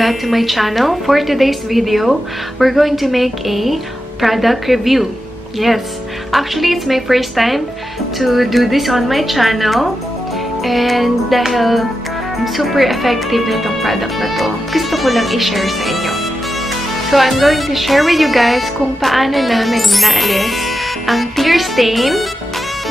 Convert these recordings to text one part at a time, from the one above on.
back to my channel. For today's video, we're going to make a product review. Yes, actually it's my first time to do this on my channel. And dahil super effective na itong product na to, gusto ko lang i-share sa inyo. So I'm going to share with you guys kung paano namin naalis ang tear stain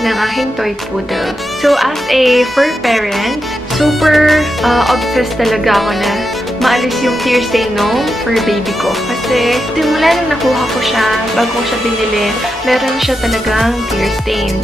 ng aking toy poodle. So as a fur parent, super uh, obsessed talaga ako na maalis yung tear stain no for baby ko. Kasi, simula nung nakuha ko siya, bago ko siya binili, meron siya talagang tear stain.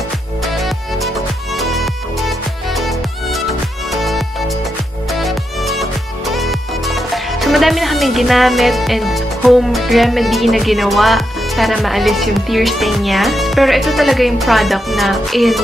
So, madami na kaming ginamit and home remedy na ginawa para maalis yung tear stain niya. Pero ito talaga yung product na in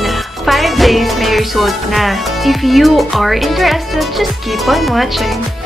5 days may result na. If you are interested, just keep on watching.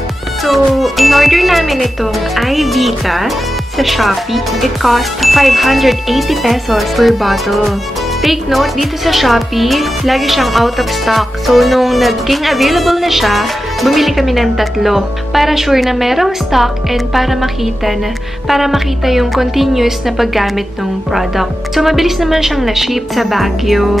So, in-order namin itong iVita sa Shopee. It cost 580 pesos per bottle. Take note, dito sa Shopee, lagi siyang out of stock. So, nung naging available na siya, bumili kami ng tatlo. Para sure na merong stock and para makita na, para makita yung continuous na paggamit ng product. So, mabilis naman siyang na-ship sa Baguio.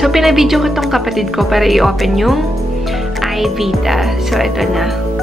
So, pinabidyo ko tong kapatid ko para i-open yung iVita. So, ito na.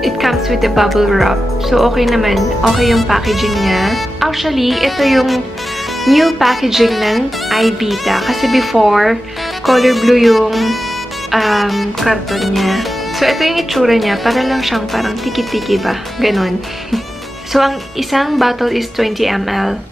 It comes with the bubble wrap. So, okay naman. Okay yung packaging niya. Actually, ito yung new packaging ng iVita. Kasi before, color blue yung um, karton niya. So, ito yung itsura niya. Para lang siyang parang tiki-tiki ba? Ganon. so, ang isang bottle is 20 ml.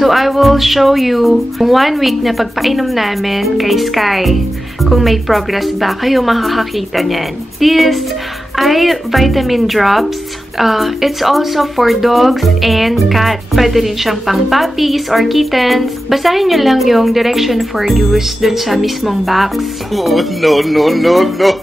So, I will show you one week na pagpainom namin kay Sky. Kung may progress ba, kayo makakakita niyan. This eye vitamin drops. Uh, it's also for dogs and cats. Pwede rin siyang pang puppies or kittens. Basahin nyo lang yung direction for use dun sa mismong box. Oh, no, no, no, no.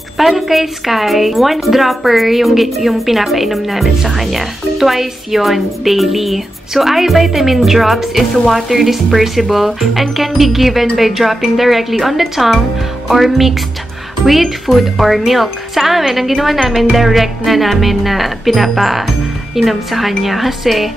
Para kay Sky, one dropper yung, yung pinapainom namin sa kanya. Twice yon daily. So, eye vitamin drops is water dispersible and can be given by dropping directly on the tongue or mixed with food or milk. Sa amin, ang ginawa namin, direct na namin na pinapainom sa kanya kasi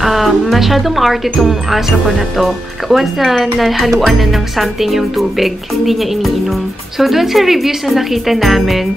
um, masyadong maarte itong asa ko na to. Once na nahaluan na ng something yung tubig, hindi niya iniinom. So, dun sa reviews na nakita namin,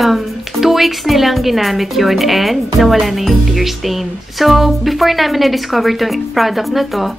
um, two weeks nilang ginamit yun and nawala na yung tear stain. So, before namin na-discover itong product na to,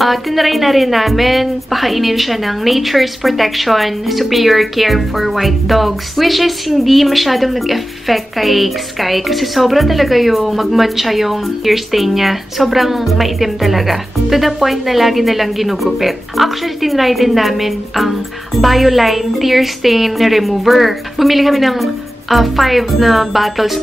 uh, tinry na rin namin pakainin siya ng Nature's Protection Superior Care for White Dogs. Which is hindi masyadong nag-effect kay Sky kasi sobra talaga yung magmancha yung tear stain niya. Sobrang maitim talaga. To the point na lagi nalang ginugupit. Actually, tinry din namin ang Bioline Tear Stain Remover. Bumili kami ng uh, five na bottles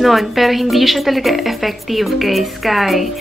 nun. Pero hindi siya talaga effective kay Sky.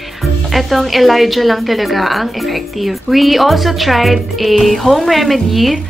Etong Elijah lang talaga ang effective. We also tried a home remedy,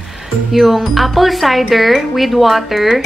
yung apple cider with water.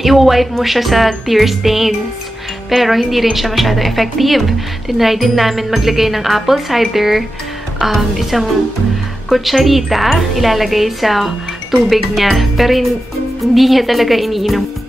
I-wipe mo siya sa tear stains. Pero hindi rin siya masyadong effective. Tinry din namin maglagay ng apple cider, um, isang kutsarita, ilalagay sa tubig niya. Pero hindi niya talaga iniinom.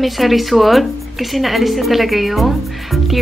Kami sa result kasi naalis na talaga yung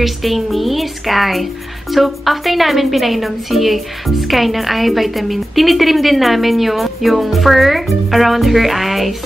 stain ni Sky. So, after namin pinainom si Sky ng eye vitamin, tinitrim din namin yung, yung fur around her eyes.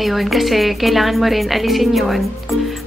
Ayun, kasi kailangan mo rin alisin yun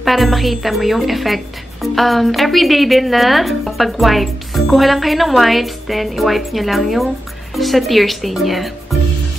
para makita mo yung effect. Um, everyday din na pag-wipes. Kuha lang kayo ng wipes, then i-wipe nyo lang yung sa stain niya.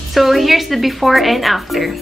So, here's the before and after.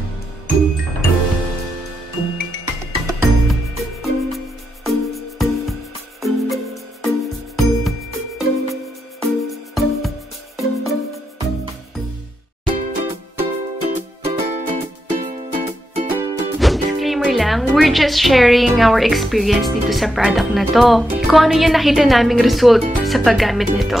We're just sharing our experience dito sa product na to. Kung ano yung nakita naming result sa paggamit nito.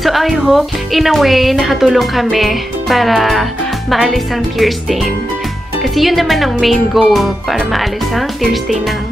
So, I hope, in a way, nakatulong kami para maalis ang tear stain. Kasi yun naman ang main goal para maalis ang tear stain ng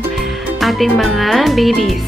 ating mga babies.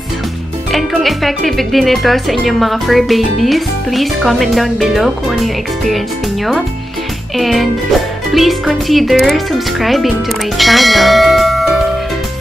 And kung effective din ito sa inyong mga fur babies, please comment down below kung ano yung experience niyo. And please consider subscribing to my channel.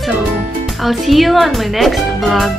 So, I'll see you on my next vlog.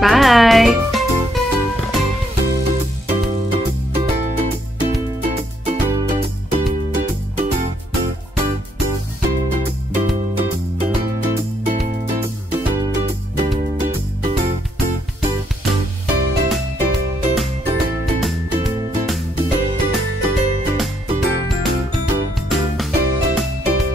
Bye!